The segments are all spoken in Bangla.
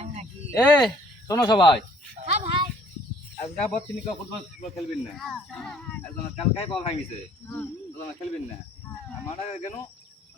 এ শোনো সবাই। হ্যাঁ আজকে বচ্চি নিকা ফুটবল ফুটবল খেলবেন না? একজন কালকাই পাও ভাঙিছে। তোমরা খেলবেন না? আমরা কেন?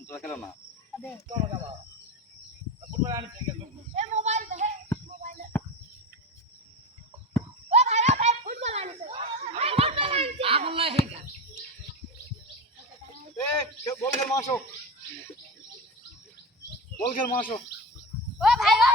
তোমরা খেলো না। ফুটবল আনিছে মোবাইল মোবাইল ও ভাই ভাই ফুটবল আনিছে। ফুটবল আনিছে। আগুন লাগে বল খেল মাসো বল খেল মাসো ও ভাই ও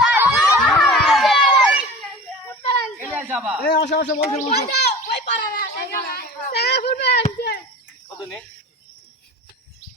এ আসো আসো বল খেল ফুটবল আনিছে কত নে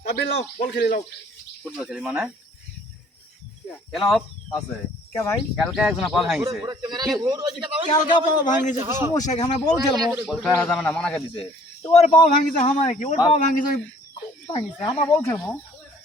কাবিল লাও বল খেলি লাও। ফুটবল খেলি মানে? কেন অফ? আছে। কে ভাই? কালকে একজন ভাঙিছে। কালকে পাও ভাঙিছে তো সমস্যা? কি আমরা বল খেলব? বল খেলা যাবে না মানা দিছে তোর ভাঙিছে আমার কি? ওর পাও ভাঙিছে ভাঙিছে আমরা বল খেলব?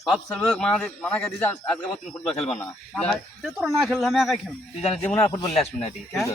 সব সেবক মানা দি- মানা করে দিছে আজকে তুমি ফুটবল খেলবা না। না তোরা না খেললে আমি একাই খেলব। তুই জানিস জীবনে ফুটবল নিয়ে আসবি না এটি কেন?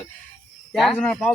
একজনের পাও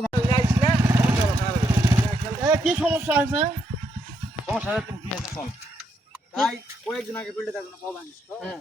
এ কি সমস্যা আছে সমস্যা হলে তুমি কি আছে শোন। তাই কয়েকজন আগে ফিল্ডে একজন পাও ভাঙিছে তো। হ্যাঁ।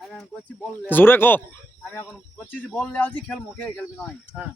আমি এখন করছি বল জোরে কো। আমি এখন করছি যে বল লেলছি খেলব কে খেলবি না হ্যাঁ।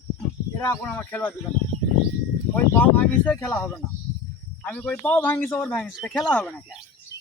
এরা এখন আমার খেলবা দিবে না। ওই পাও ভাঙিছে খেলা হবে না। আমি কই পাও ভাঙিছে ওর ভাঙিছে তো খেলা হবে না।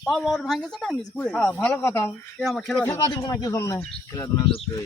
কে পাও ওর ভাঙিছে ভাঙিছে পুরো হ্যাঁ ভালো কথা। এ আমার খেলা খেলবা দিব না কি জন্য? খেলা তুমি লোক তুই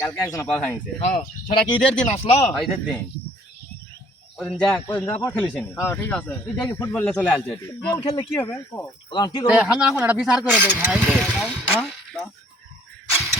কালকে একজন পাও ভাঙিছে। হ্যাঁ সেটা কি ঈদের দিন আসলো? ঈদের দিন। ওদিন যা ওদিন যা পর খেলিস নি হ্যাঁ ঠিক আছে। তুই দেখি ফুটবলে চলে বল খেললে কি হবে? কো তখন কি করব? আমি এখন একটা বিচার করে দেই ভাই। হ্যাঁ?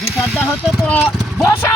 বিচারটা হচ্ছে তো বসা